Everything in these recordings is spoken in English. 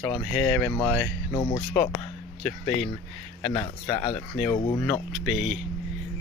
So I'm here in my normal spot. Just been announced that Alex Neil will not be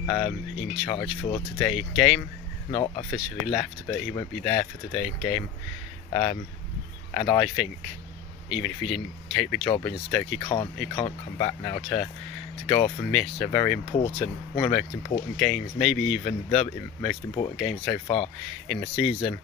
um, in charge for today's game. Not officially left, but he won't be there for today's game. Um, and I think even if he didn't take the job in Stoke, he can't he can't come back now to to go off and miss a very important one of the most important games, maybe even the most important game so far in the season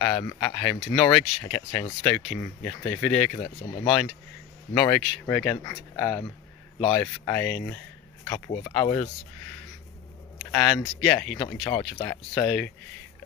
um, at home to Norwich. I kept saying Stoke in yesterday's video because that's on my mind. Norwich we're against um, live in a couple of hours, and yeah, he's not in charge of that. So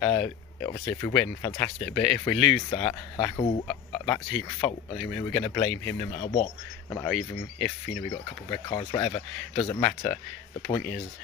uh, obviously, if we win, fantastic. But if we lose that, like all, uh, that's his fault. I mean, we're going to blame him no matter what, no matter even if you know we got a couple of red cards, whatever. It doesn't matter. The point is,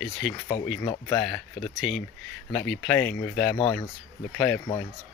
is his fault he's not there for the team and that be playing with their minds, the players' minds.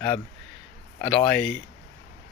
Um, and I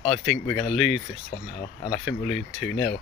I think we're going to lose this one now, and I think we'll lose 2 0.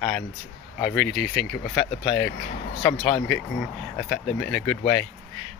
And I really do think it will affect the player. Sometimes it can affect them in a good way.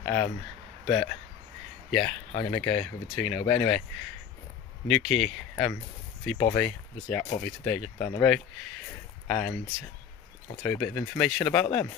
Um, but yeah, I'm going to go with a 2 0. But anyway, Newquay um, v Bovey, obviously at Bovey today, down the road. And I'll tell you a bit of information about them.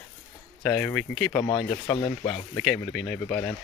So we can keep our mind off Sunderland. Well, the game would have been over by then,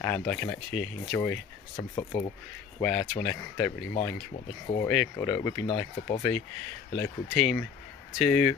and I can actually enjoy some football. Where I don't really mind what the score is, although it would be nice for Bovey, a local team, to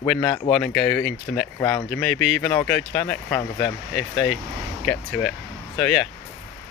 win that one and go into the next round, and maybe even I'll go to that next round with them if they get to it. So yeah,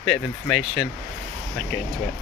bit of information. Let's get into it.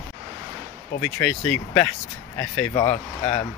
Bovey Tracey best FA Vase um,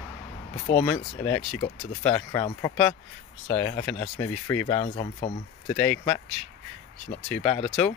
performance and they actually got to the first round proper. So I think that's maybe three rounds on from today's match which is not too bad at all.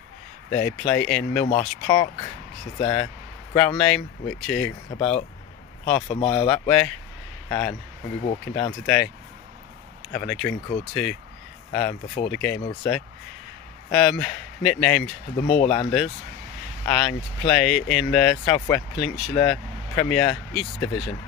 They play in Millmarsh Park which is their ground name which is about half a mile that way. And we'll be walking down today having a drink or two um, before the game also. Um, nicknamed the Moorlanders and play in the Southwest Peninsula Premier East Division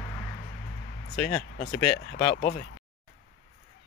so yeah, that's a bit about Bovey.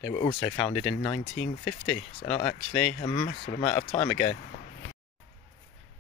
They were also founded in 1950, so not actually a massive amount of time ago.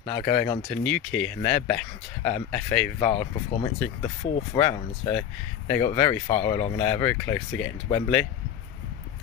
Now going on to Newquay and their best um, FA Vase performance in the fourth round, so they got very far along there, very close to getting to Wembley.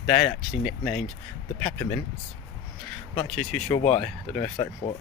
They're actually nicknamed the Peppermints. I'm Not actually too sure why. I don't know if that's what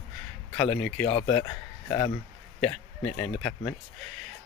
colour Newquay are, but um, yeah, nicknamed the Peppermints.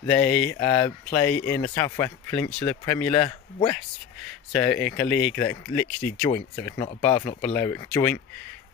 They uh, play in the Southwest Peninsula Premier West. So it's a league that literally joint, so it's not above, not below, it's joint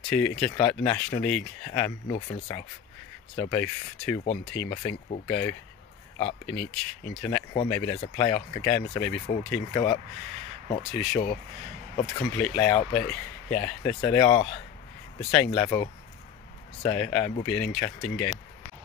to just like the National League um, North and South. So both two one team I think will go up in each into the next one. Maybe there's a playoff again, so maybe four teams go up. Not too sure of the complete layout, but yeah, they so they are the same level. So um, will be an interesting game.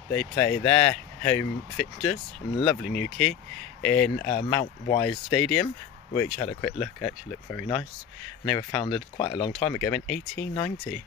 They play their home fixtures and lovely Newquay in uh, Mount Wise Stadium, which had a quick look, actually looked very nice. And they were founded quite a long time ago in 1890.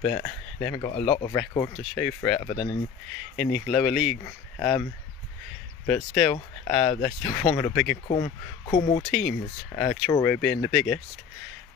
But they haven't got a lot of record to show for it other than in, in the lower league. Um, but still, uh, they're still one of the bigger Corn Cornwall teams, uh, being the biggest.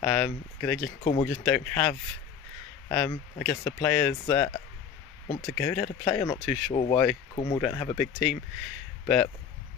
Um, they just Cornwall just don't have, um, I guess, the players that want to go there to play. I'm not too sure why Cornwall don't have a big team, but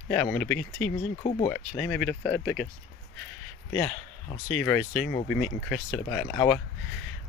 yeah, one of the biggest teams in Cornwall actually, maybe the third biggest. But yeah, I'll see you very soon. We'll be meeting Chris in about an hour,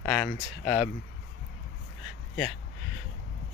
and um, yeah,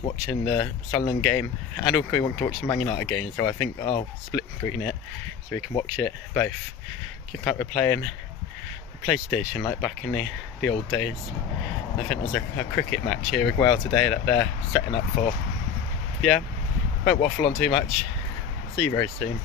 watching the Sunderland game, and also we want to watch the Man United game. So I think I'll split screen it so we can watch it both. Just like we're playing PlayStation like back in the, the old days. I think there's a, a, cricket match here as well today that they're setting up for. Yeah, won't waffle on too much. See you very soon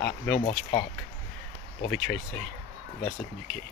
at Millmarsh Park, Bovey Tracey versus Newquay.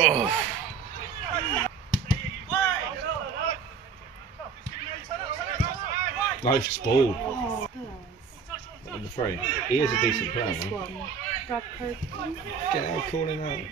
Oh. Nice ball. on the free. He is a decent player. This one. Rob Get out, call him out.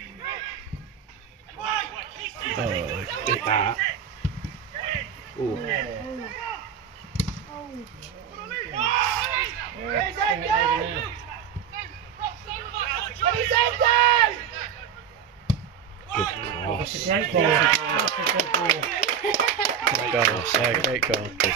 Oh, Get that. Ooh. Oh, Good cross. Great great goal. Yeah, great goal. I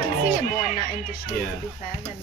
can see him more in that industry, Yeah. to be fair, than.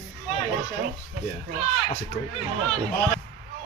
Yeah, that's a great goal.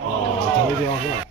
Oh, maybe I was right.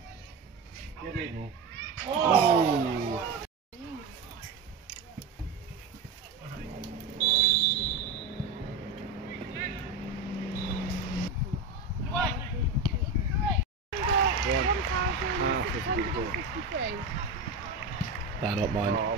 Nah, not mine. Oh,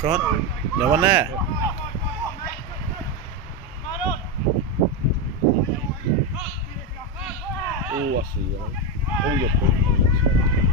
Go on. No one there. Oh, I see you. Oh, you're putting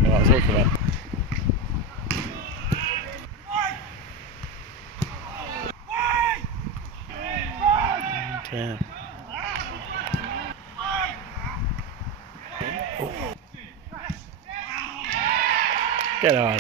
What I was talking about. Oh. Get on.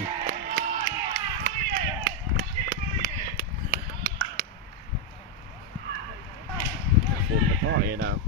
Falling apart here now.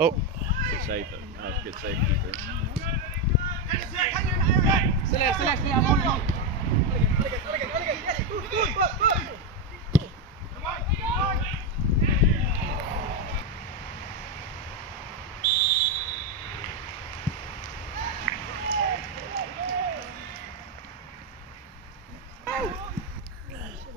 Oh, Good save though. That was good save. keeper. alright,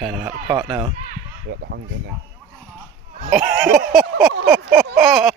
playing him out the park now. They got the hunger now.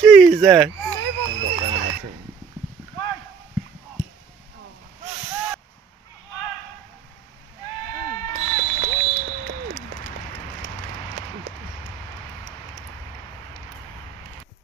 Jesus! Got them in our team.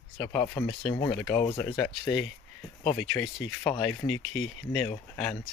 So apart from missing one of the goals, it was actually Bovey Tracey 5, Newquay nil, and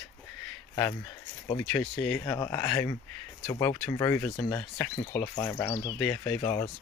um, Bovey Tracey are at home to Welton Rovers in the second qualifying round of the FA Vase,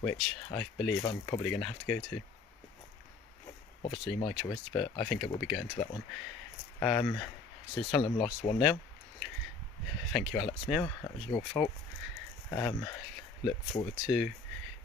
which I believe I'm probably going to have to go to. Obviously my choice, but I think I will be going to that one. Um, so Sunderland lost 1 0. Thank you, Alex Neil. That was your fault. Um, look forward to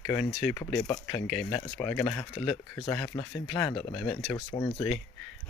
going to probably a Buckland game next, but I'm going to have to look because I have nothing planned at the moment until Swansea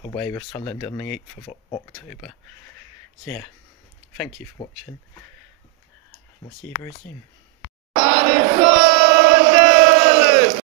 away with Sunderland on the 8th of October. So yeah, thank you for watching. We'll see you very soon.